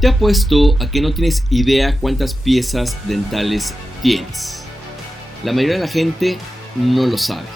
Te apuesto a que no tienes idea cuántas piezas dentales tienes. La mayoría de la gente no lo sabe.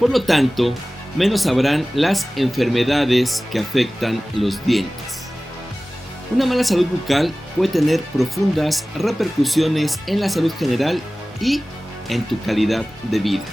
Por lo tanto, menos sabrán las enfermedades que afectan los dientes. Una mala salud bucal puede tener profundas repercusiones en la salud general y en tu calidad de vida.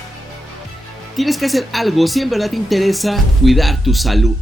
Tienes que hacer algo si en verdad te interesa cuidar tu salud.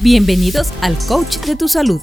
Bienvenidos al Coach de tu Salud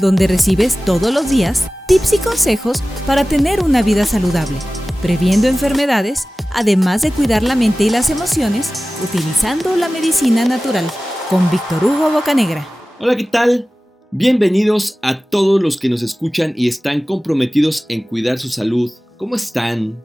donde recibes todos los días tips y consejos para tener una vida saludable, previendo enfermedades, además de cuidar la mente y las emociones utilizando la medicina natural, con Víctor Hugo Bocanegra. Hola, ¿qué tal? Bienvenidos a todos los que nos escuchan y están comprometidos en cuidar su salud. ¿Cómo están?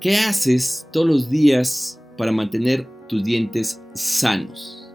¿Qué haces todos los días para mantener tus dientes sanos?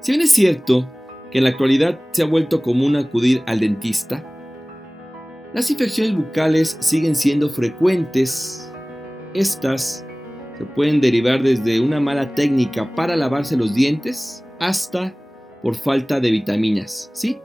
Si bien es cierto que en la actualidad se ha vuelto común acudir al dentista, las infecciones bucales siguen siendo frecuentes. Estas se pueden derivar desde una mala técnica para lavarse los dientes hasta por falta de vitaminas, ¿sí?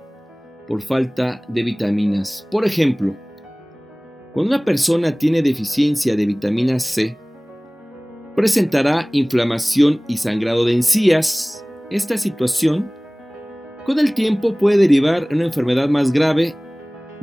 Por falta de vitaminas. Por ejemplo, cuando una persona tiene deficiencia de vitamina C, presentará inflamación y sangrado de encías. Esta situación con el tiempo puede derivar una enfermedad más grave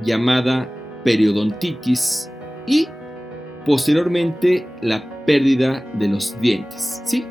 llamada periodontitis y posteriormente la pérdida de los dientes. ¿Sí?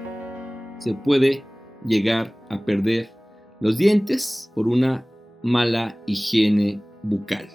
Se puede llegar a perder los dientes por una mala higiene bucal.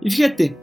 Y fíjate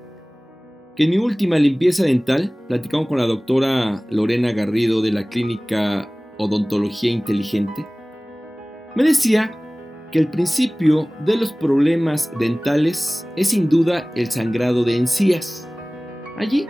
que en mi última limpieza dental platicamos con la doctora Lorena Garrido de la clínica Odontología Inteligente me decía que el principio de los problemas dentales es sin duda el sangrado de encías. Allí,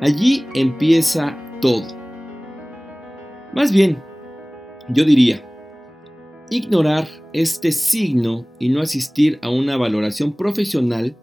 allí empieza todo. Más bien, yo diría, ignorar este signo y no asistir a una valoración profesional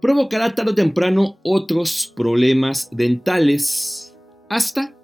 provocará tarde o temprano otros problemas dentales hasta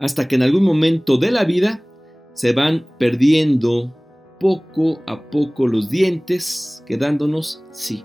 hasta que en algún momento de la vida se van perdiendo poco a poco los dientes, quedándonos, sí,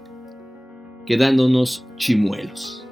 quedándonos chimuelos.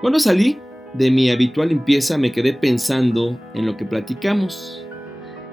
Cuando salí de mi habitual limpieza me quedé pensando en lo que platicamos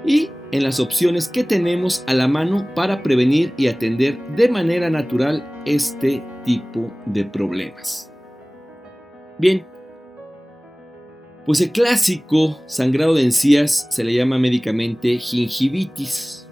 y en las opciones que tenemos a la mano para prevenir y atender de manera natural este tipo de problemas. Bien, pues el clásico sangrado de encías se le llama médicamente gingivitis.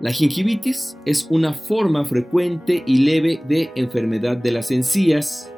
La gingivitis es una forma frecuente y leve de enfermedad de las encías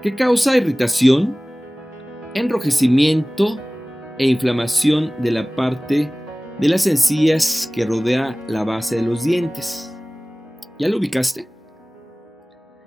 que causa irritación, enrojecimiento e inflamación de la parte de las encías que rodea la base de los dientes. ¿Ya lo ubicaste?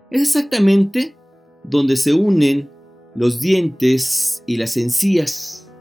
Es exactamente donde se unen los dientes y las encías.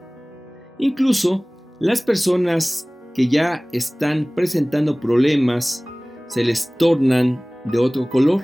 Incluso las personas que ya están presentando problemas se les tornan de otro color.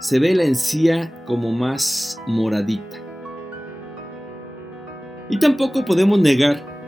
Se ve la encía como más moradita. Y tampoco podemos negar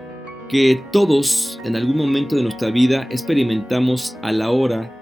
que todos en algún momento de nuestra vida experimentamos a la hora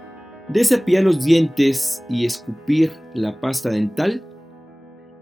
de cepillar los dientes y escupir la pasta dental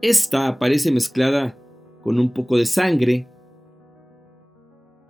esta aparece mezclada con un poco de sangre.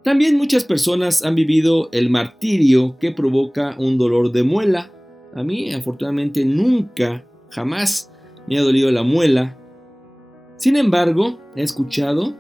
También muchas personas han vivido el martirio que provoca un dolor de muela. A mí, afortunadamente, nunca, jamás me ha dolido la muela. Sin embargo, he escuchado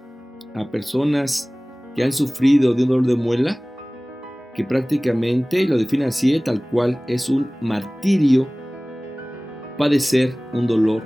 a personas que han sufrido de un dolor de muela que prácticamente lo define así, tal cual, es un martirio padecer un dolor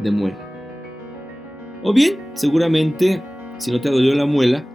de muela. O bien, seguramente, si no te ha dolido la muela,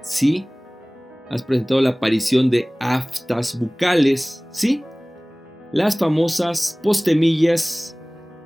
sí has presentado la aparición de aftas bucales, ¿sí? Las famosas postemillas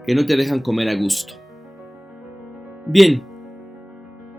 que no te dejan comer a gusto. Bien,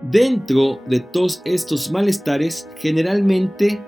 dentro de todos estos malestares, generalmente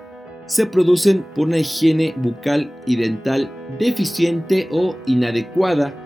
se producen por una higiene bucal y dental deficiente o inadecuada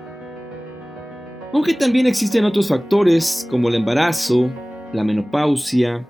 aunque también existen otros factores como el embarazo, la menopausia,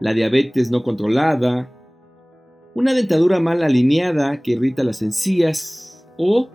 la diabetes no controlada, una dentadura mal alineada que irrita las encías o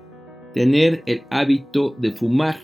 tener el hábito de fumar.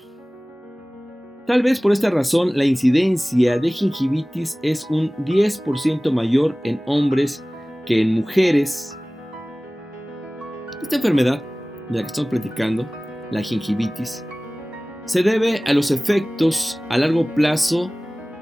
Tal vez por esta razón la incidencia de gingivitis es un 10% mayor en hombres que en mujeres. Esta enfermedad de la que estamos platicando, la gingivitis, se debe a los efectos a largo plazo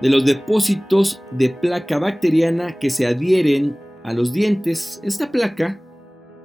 de los depósitos de placa bacteriana que se adhieren a los dientes. Esta placa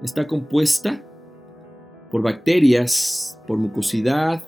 está compuesta por bacterias, por mucosidad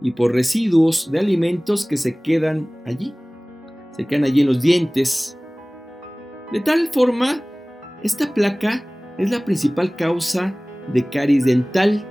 y por residuos de alimentos que se quedan allí. Se quedan allí en los dientes. De tal forma, esta placa es la principal causa de caries dental.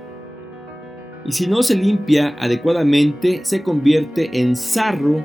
Y si no se limpia adecuadamente, se convierte en sarro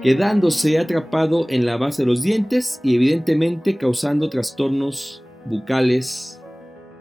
quedándose atrapado en la base de los dientes y evidentemente causando trastornos bucales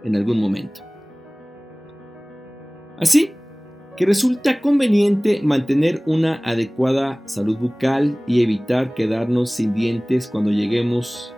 en algún momento. Así que resulta conveniente mantener una adecuada salud bucal y evitar quedarnos sin dientes cuando lleguemos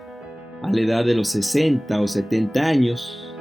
a la edad de los 60 o 70 años.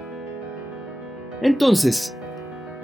Entonces,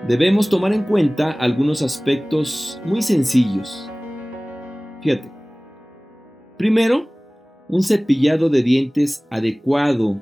debemos tomar en cuenta algunos aspectos muy sencillos Fíjate. Primero, un cepillado de dientes adecuado.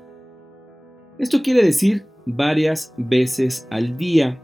Esto quiere decir varias veces al día.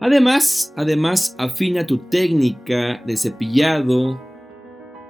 Además, además afina tu técnica de cepillado.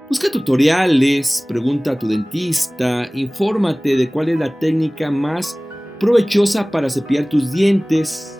Busca tutoriales, pregunta a tu dentista, infórmate de cuál es la técnica más provechosa para cepillar tus dientes,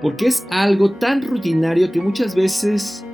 porque es algo tan rutinario que muchas veces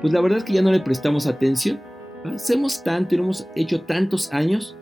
pues la verdad es que ya no le prestamos atención. Hacemos tanto y lo hemos hecho tantos años,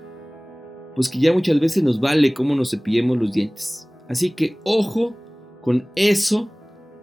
pues que ya muchas veces nos vale cómo nos cepillemos los dientes. Así que ojo con eso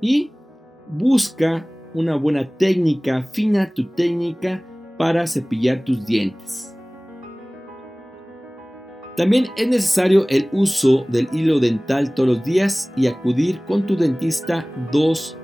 y busca una buena técnica, afina tu técnica para cepillar tus dientes. También es necesario el uso del hilo dental todos los días y acudir con tu dentista dos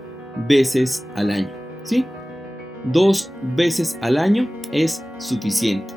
veces al año. ¿Sí? dos veces al año es suficiente.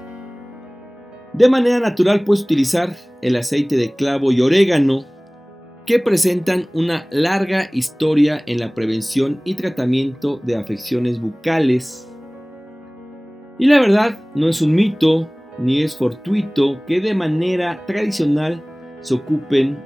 De manera natural puedes utilizar el aceite de clavo y orégano que presentan una larga historia en la prevención y tratamiento de afecciones bucales. Y la verdad no es un mito ni es fortuito que de manera tradicional se ocupen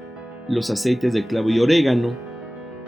los aceites de clavo y orégano,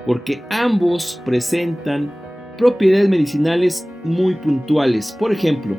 porque ambos presentan propiedades medicinales muy puntuales. Por ejemplo,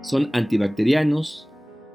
son antibacterianos,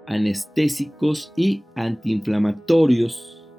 anestésicos y antiinflamatorios.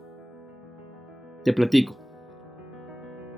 Te platico.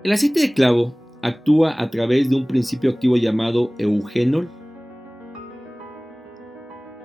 El aceite de clavo actúa a través de un principio activo llamado eugenol.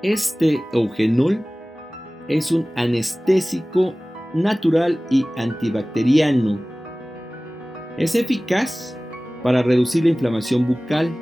Este eugenol es un anestésico natural y antibacteriano. Es eficaz para reducir la inflamación bucal.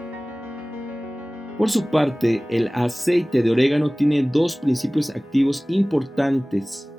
Por su parte, el aceite de orégano tiene dos principios activos importantes.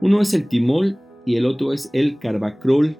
Uno es el timol y el otro es el carbacrol,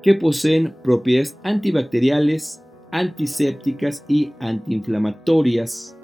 que poseen propiedades antibacteriales, antisépticas y antiinflamatorias.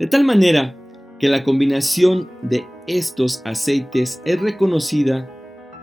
De tal manera que la combinación de estos aceites es reconocida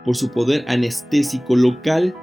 por su poder anestésico local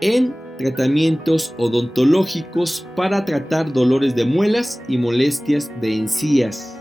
en tratamientos odontológicos para tratar dolores de muelas y molestias de encías.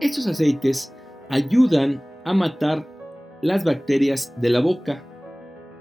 Estos aceites ayudan a matar las bacterias de la boca.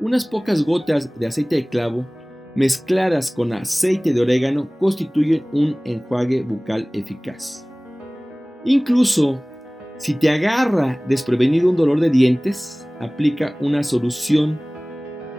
Unas pocas gotas de aceite de clavo mezcladas con aceite de orégano constituyen un enjuague bucal eficaz. Incluso si te agarra desprevenido un dolor de dientes, aplica una solución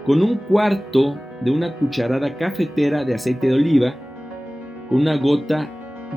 con un cuarto de una cucharada cafetera de aceite de oliva, con una gota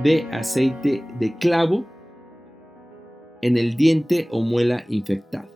de aceite de clavo en el diente o muela infectado.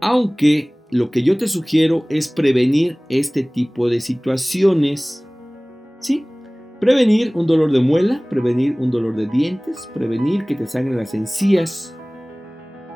Aunque lo que yo te sugiero es prevenir este tipo de situaciones. ¿Sí? Prevenir un dolor de muela, prevenir un dolor de dientes, prevenir que te sangren las encías.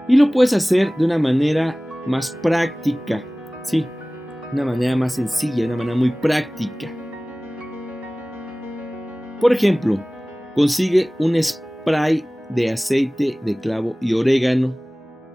Y lo puedes hacer de una manera más práctica, sí, una manera más sencilla, una manera muy práctica. Por ejemplo, Consigue un spray de aceite de clavo y orégano.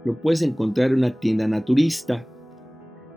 Lo puedes encontrar en una tienda naturista.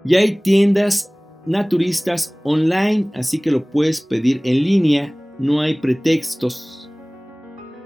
Y hay tiendas naturistas online, así que lo puedes pedir en línea. No hay pretextos.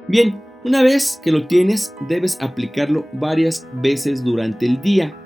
Bien, una vez que lo tienes, debes aplicarlo varias veces durante el día.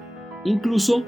Incluso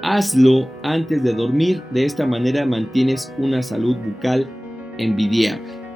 hazlo antes de dormir. De esta manera mantienes una salud bucal envidiable.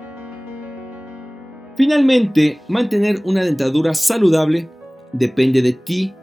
Finalmente, mantener una dentadura saludable depende de ti,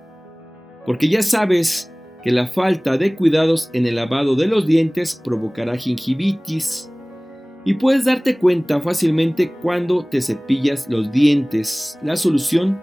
porque ya sabes que la falta de cuidados en el lavado de los dientes provocará gingivitis y puedes darte cuenta fácilmente cuando te cepillas los dientes. La solución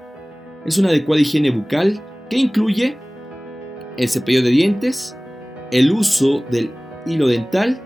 es una adecuada higiene bucal que incluye el cepillo de dientes, el uso del hilo dental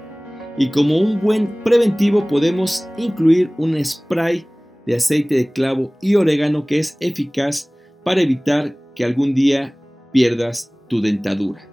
y como un buen preventivo podemos incluir un spray de aceite de clavo y orégano que es eficaz para evitar que algún día pierdas tu dentadura.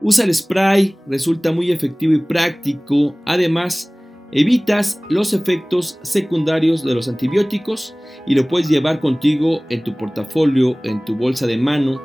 Usa el spray, resulta muy efectivo y práctico. Además, evitas los efectos secundarios de los antibióticos y lo puedes llevar contigo en tu portafolio, en tu bolsa de mano.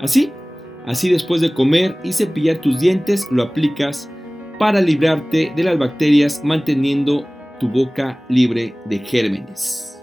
Así, así después de comer y cepillar tus dientes, lo aplicas para librarte de las bacterias manteniendo tu boca libre de gérmenes.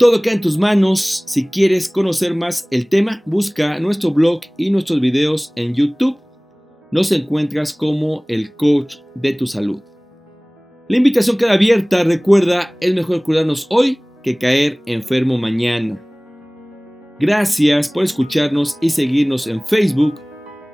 Todo queda en tus manos. Si quieres conocer más el tema, busca nuestro blog y nuestros videos en YouTube. Nos encuentras como el coach de tu salud. La invitación queda abierta. Recuerda, es mejor cuidarnos hoy que caer enfermo mañana. Gracias por escucharnos y seguirnos en Facebook.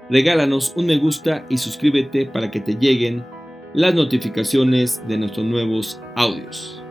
Regálanos un me gusta y suscríbete para que te lleguen las notificaciones de nuestros nuevos audios.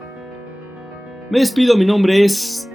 Me despido, mi nombre es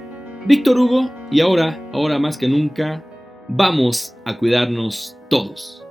Víctor Hugo y ahora, ahora más que nunca, vamos a cuidarnos todos.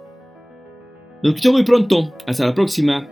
Nos escuchamos muy pronto, hasta la próxima.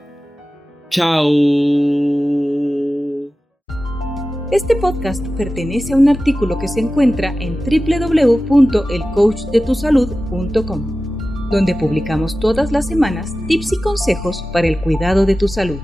Chao. Este podcast pertenece a un artículo que se encuentra en www.elcoachdetusalud.com donde publicamos todas las semanas tips y consejos para el cuidado de tu salud.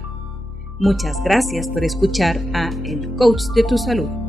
Muchas gracias por escuchar a El Coach de tu Salud.